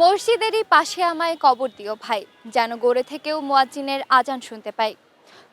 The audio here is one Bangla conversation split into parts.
মসজিদেরই পাশে আমায় কবর দিও ভাই, যেন গড়ে থেকেও মুয়াজ্জিনের আজান শুনতে পাই।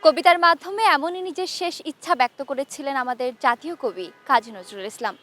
কবিতার মাধ্যমে এমনই নিজের শেষ ইচ্ছা ব্যক্ত করেছিলেন আমাদের জাতীয় কবি কাজী নজরুল ইসলাম।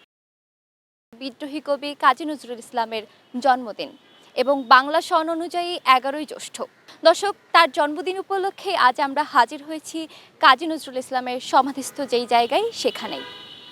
বিদ্রোহী কবি কাজী নজরুল ইসলামের জন্মদিন এবং বাংলা সন অনুযায়ী এগারোই জ্যৈষ্ঠ। দর্শক, তার জন্মদিন উপলক্ষে আজ আমরা হাজির হয়েছি কাজী নজরুল ইসলামের সমাধিস্থ যেই জায়গায় সেখানেই।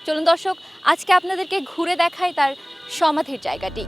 চলুন দর্শক, আজকে আপনাদেরকে ঘুরে দেখাই তার সমাধির জায়গাটি।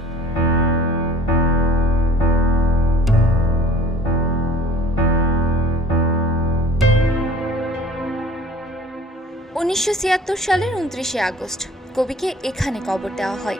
উনিশশো ছিয়াত্তর সালের উনত্রিশে আগস্ট। কবিকে এখানে কবর দেওয়া হয়।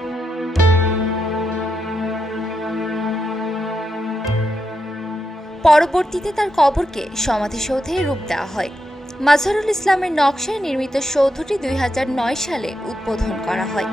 পরবর্তীতে তার কবরকে সমাধিসৌধে রূপ দেওয়া হয়। মাজহারুল ইসলামের নকশায় নির্মিত সৌধটি দুই হাজার নয় সালে উদ্বোধন করা হয়।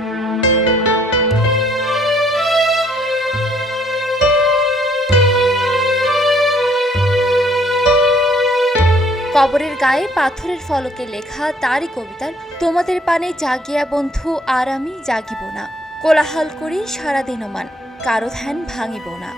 কবরের গায়ে পাথরের ফলকে লেখা তারই কবিতার তোমাদের পানে জাগিয়া বন্ধু, আর আমি জাগিব না। কোলাহল করি সারাদিন মান, কারও ধ্যান ভাঙিব না।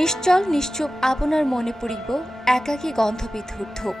নিশ্চল, নিশ্চুপ আপনার মনে পড়িব, একাকী গন্ধবিধুর ধূপ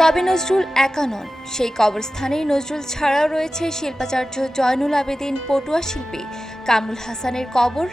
তবে নজরুল একা নন, সেই কবরস্থানেই নজরুল ছাড়াও রয়েছে শিল্পাচার্য জয়নুল আবেদিন পটুয়া শিল্পী, কামরুল হাসানের কবর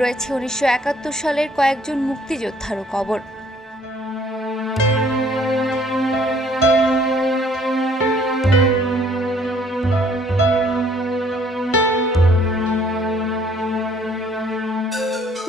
রয়েছে উনিশশো একাত্তর সালের কয়েকজন মুক্তিযোদ্ধারও কবর।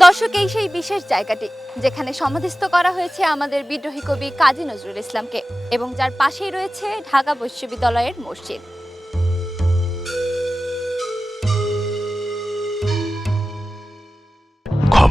দর্শক, এই সেই বিশেষ জায়গাটি, যেখানে সমাধিস্থ করা হয়েছে আমাদের বিদ্রোহী কবি কাজী নজরুল ইসলামকে এবং যার পাশেই রয়েছে ঢাকা বিশ্ববিদ্যালয়ের মসজিদ।